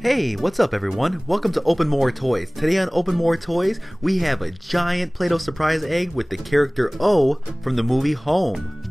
Hey, what's up everyone? Welcome to Open More Toys. Today on Open More Toys, we have a giant Play-Doh surprise egg with the character O from the movie Home.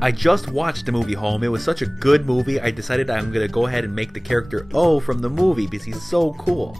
I just watched the movie Home. It was such a good movie, I decided I'm gonna go ahead and make the character O from the movie because he's so cool.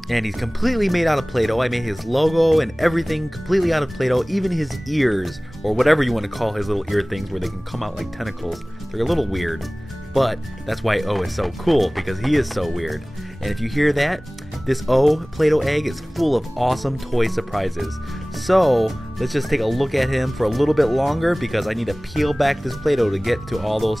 And he's completely made out of Play-Doh. I made his logo and everything completely out of Play-Doh, even his ears, or whatever you want to call his little ear things where they can come out like tentacles. They're a little weird. But that's why O is so cool, because he is so weird. And if you hear that, this O Play-Doh egg is full of awesome toy surprises. So let's just take a look at him for a little bit longer because I need to peel back this Play-Doh to get to all those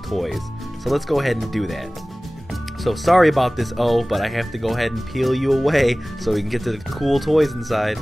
toys. So let's go ahead and do that. So sorry about this O, but I have to go ahead and peel you away so we can get to the cool toys inside.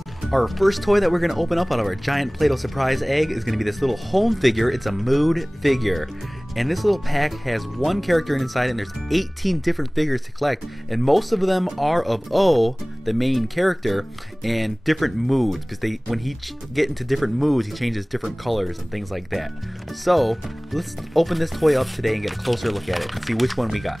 Our first toy that we're going to open up out of our giant Play-Doh surprise egg is going to be this little home figure. It's a mood figure. And this little pack has one character inside and there's 18 different figures to collect. And most of them are of O, the main character, and different moods because they when he get into different moods, he changes different colors and things like that. So, let's open this toy up today and get a closer look at it and see which one we got.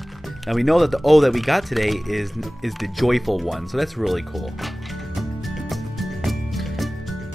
Now we know that the O that we got today is is the joyful one. So that's really cool.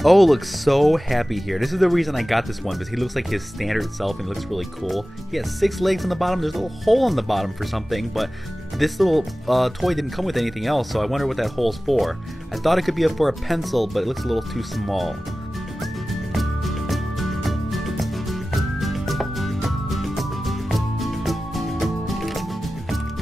Oh, looks so happy here. This is the reason I got this one, because he looks like his standard self and looks really cool. He has six legs on the bottom. There's a little hole on the bottom for something, but this little uh, toy didn't come with anything else, so I wonder what that hole's for. I thought it could be for a pencil, but it looks a little too small.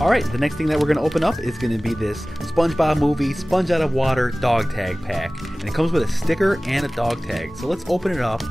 Alright, the next thing that we're going to open up is going to be this SpongeBob movie Sponge Out of Water dog tag pack. And it comes with a sticker and a dog tag. So let's open it up.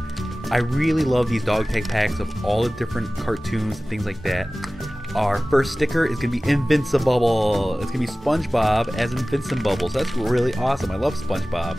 I really love these dog tag packs of all the different cartoons and things like that. Our first sticker is going to be Invincibubble. It's going to be SpongeBob as Invincibubble. So that's really awesome. I love SpongeBob.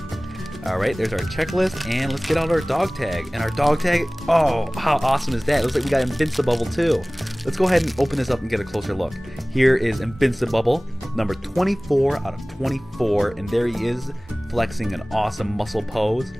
Alright, there's our checklist, and let's get out our dog tag. And our dog tag, oh, how awesome is that? It looks like we got Invincibubble too. Let's go ahead and open this up and get a closer look. Here is Invincibubble, number 24 out of 24, and there he is, flexing an awesome muscle pose.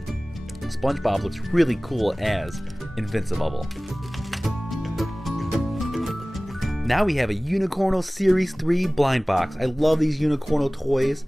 SpongeBob looks really cool as Invincibubble. Now we have a Unicorno Series 3 blind box. I love these Unicorno toys.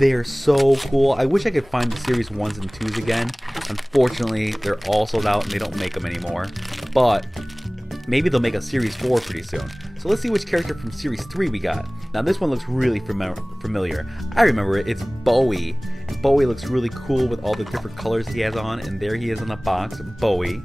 They are so cool. I wish I could find the Series 1s and 2s again. Unfortunately, they're all sold out and they don't make them anymore. But maybe they'll make a Series 4 pretty soon. So let's see which character from Series 3 we got. Now this one looks really fam familiar. I remember it. It's Bowie. Bowie looks really cool with all the different colors he has on. And there he is on the box, Bowie.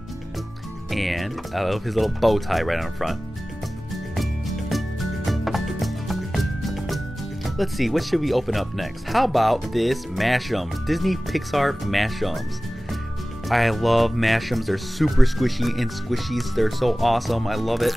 And uh, I love his little bow tie right on the front. Let's see, what should we open up next? How about this Mash'em, Disney Pixar Mash'ems. I love Mash'ems, they're super squishy and squishies, they're so awesome, I love it.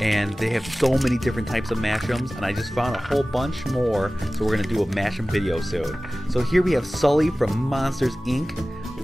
And they have so many different types of Mash'ems, and I just found a whole bunch more, so we're gonna do a Mash'em video soon. So here we have Sully from Monsters Inc.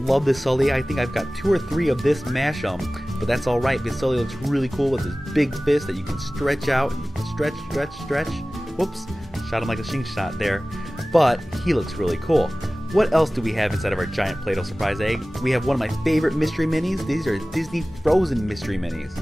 Love this Sully, I think I've got two or three of this Mash'em, but that's alright, because Sully looks really cool with his big fist that you can stretch out, stretch, stretch, stretch. Whoops, Shot him like a shing shot there. But he looks really cool. What else do we have inside of our giant Play-Doh surprise egg? We have one of my favorite mystery minis. These are Disney Frozen mystery minis.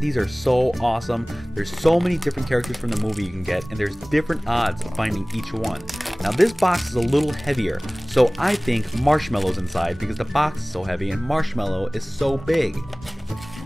These are so awesome. There's so many different characters from the movie you can get, and there's different odds of finding each one. Now this box is a little heavier, so I think Marshmallow's inside because the box is so heavy and Marshmallow is so big.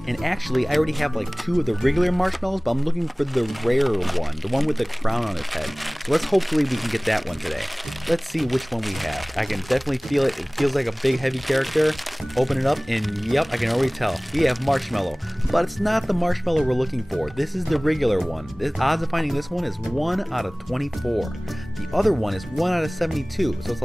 And actually, I already have like two of the regular marshmallows, but I'm looking for the rarer one, the one with the crown on its head. So let's hopefully we can get that one today. Let's see which one we have. I can definitely feel it. It feels like a big heavy character. Open it up and yep, I can already tell. We have marshmallow. But it's not the marshmallow we're looking for. This is the regular one. The odds of finding this one is 1 out of 24. The other one is 1 out of 72, so it's a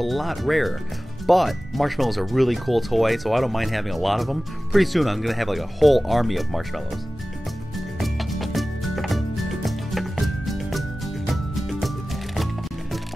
lot rarer. But marshmallows are really cool toy, so I don't mind having a lot of them. Pretty soon I'm to have like a whole army of marshmallows.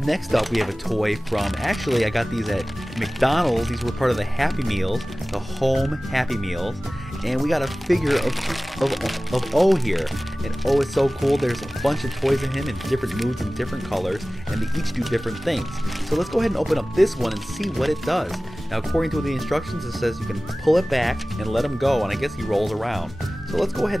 Next up, we have a toy from, actually, I got these at McDonald's. These were part of the Happy Meals, the Home Happy Meals. And we got a figure of, of, of O here. And O is so cool. There's a bunch of toys in him in different moods and different colors. And they each do different things. So let's go ahead and open up this one and see what it does. Now, according to the instructions, it says you can pull it back and let him go. And I guess he rolls around. So let's go ahead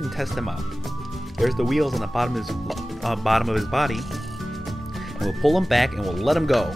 and test him out. There's the wheels on the bottom of his, uh, bottom of his body. And we'll pull him back and we'll let him go.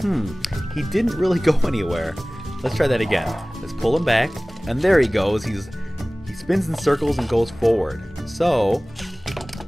Hmm, he didn't really go anywhere. Let's try that again. Let's pull him back, and there he goes. He's he spins in circles and goes forward. So,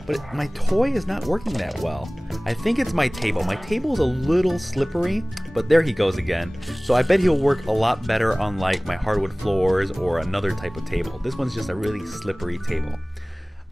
but my toy is not working that well. I think it's my table. My table is a little slippery, but there he goes again. So I bet he'll work a lot better on like my hardwood floors or another type of table. This one's just a really slippery table.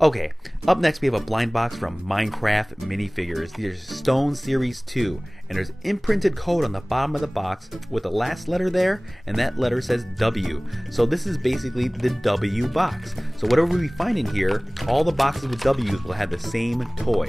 Okay, up next we have a blind box from Minecraft minifigures. These are Stone Series 2, and there's imprinted code on the bottom of the box with the last letter there, and that letter says W. So this is basically the W box. So whatever we find in here, all the boxes with W's will have the same toy.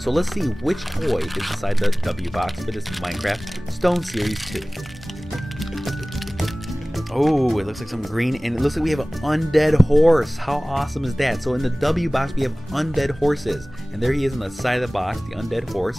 So let's see which toy is inside the W box for this Minecraft Stone Series 2. Oh, it looks like some green, and it looks like we have an undead horse. How awesome is that? So in the W box, we have undead horses, and there he is on the side of the box, the undead horse.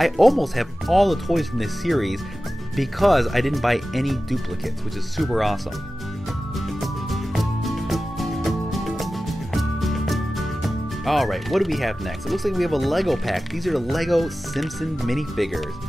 I almost have all the toys from this series because I didn't buy any duplicates, which is super awesome. Alright, what do we have next? It looks like we have a Lego pack. These are the Lego Simpson minifigures.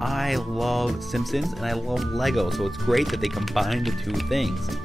I love Simpsons and I love Lego, so it's great that they combine the two things.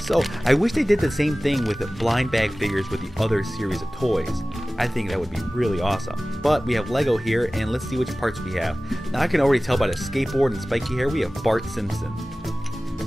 So, I wish they did the same thing with blind bag figures with the other series of toys. I think that would be really awesome. But we have Lego here, and let's see which parts we have. Now, I can already tell by the skateboard and spiky hair, we have Bart Simpson.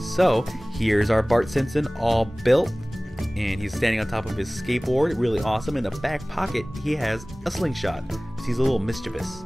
So, here's our Bart Simpson all built, and he's standing on top of his skateboard, really awesome. In the back pocket, he has a slingshot. He's a little mischievous.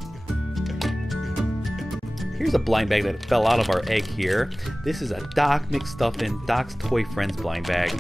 Here's a blind bag that fell out of our egg here. This is a Doc McStuffin Doc's Toy Friends blind bag.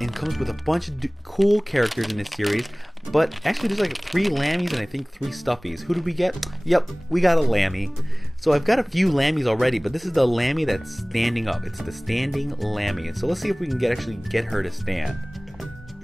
And comes with a bunch of cool characters in this series. But actually there's like three Lambies and I think three stuffies. Who did we get? Yep, we got a Lambie. So I've got a few Lambies already, but this is the Lambie that's standing up. It's the standing Lambie. So let's see if we can get actually get her to stand.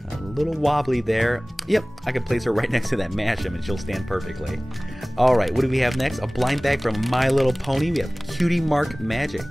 A little wobbly there. Yep, I can place her right next to that Mash'em and she'll stand perfectly. Alright, what do we have next? A blind bag from My Little Pony. We have Cutie Mark Magic.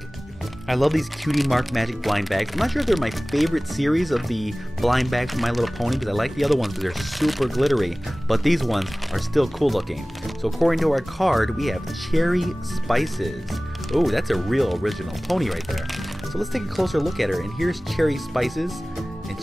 I love these Cutie Mark Magic blind bags. I'm not sure if they're my favorite series of the blind bags from My Little Pony because I like the other ones because they're super glittery, but these ones are still cool looking. So according to our card, we have Cherry Spices. Oh, that's a real original pony right there. So let's take a closer look at her, and here's Cherry Spices.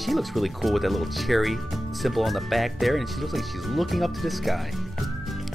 She looks really cool with that little cherry symbol on the back there, and she looks like she's looking up to the sky.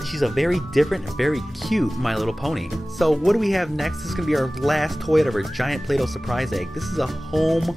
She's a very different, very cute My Little Pony. So what do we have next? This is going to be our last toy out of our giant Play-Doh surprise egg. This is a home,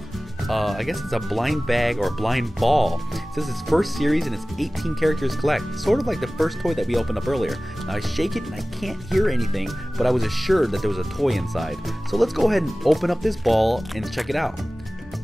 uh, I guess it's a blind bag or blind ball. It says it's first series and it's 18 characters collect. Sort of like the first toy that we opened up earlier. Now I shake it and I can't hear anything, but I was assured that there was a toy inside. So let's go ahead and open up this ball and check it out.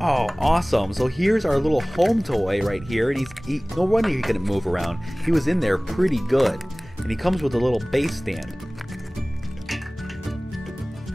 Oh, awesome. So here's our little home toy right here. And he's, he, no wonder he couldn't move around. He was in there pretty good. And he comes with a little base stand.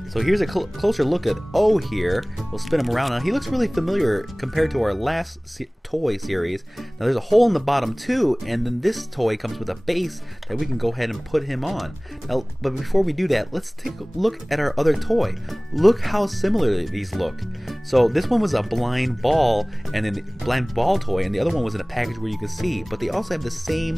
So here's a cl closer look at O here. We'll spin him around. Now he looks really familiar compared to our last se toy series. Now there's a hole in the bottom too, and then this toy comes with a base that we can go ahead and put him on. Now, but before we do that, let's take a look at our other toy. Look how similar these look. So this one was a blind ball and then blind ball toy, and the other one was in a package where you could see, but they also have the same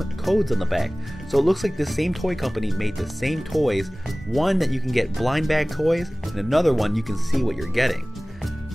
codes on the back. So it looks like the same toy company made the same toys, one that you can get blind bag toys, and another one you can see what you're getting.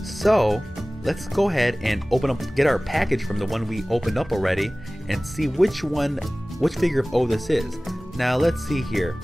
So let's go ahead and open up, get our package from the one we opened up already and see which one, which figure of O this is. Now let's see here.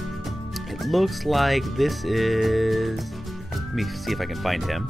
It looks like this is, let me see if I can find him.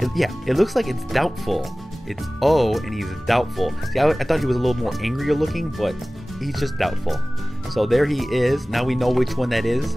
It, yeah, it looks like it's doubtful. It's O and he's doubtful. See, I, I thought he was a little more angrier looking, but he's just doubtful. So there he is. Now we know which one that is.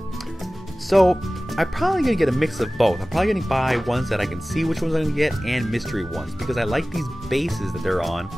So I'm probably gonna get a mix of both. I'm probably gonna buy ones that I can see which ones I'm gonna get and mystery ones because I like these bases that they're on.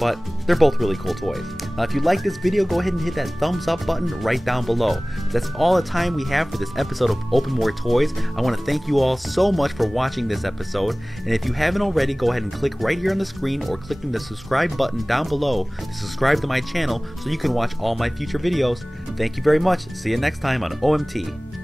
but they're both really cool toys. Now, if you like this video, go ahead and hit that thumbs up button right down below. That's all the time we have for this episode of Open More Toys. I want to thank you all so much for watching this episode, and if you haven't already, go ahead and click right here on the screen or clicking the subscribe button down below to subscribe to my channel so you can watch all my future videos. Thank you very much. See you next time on OMT.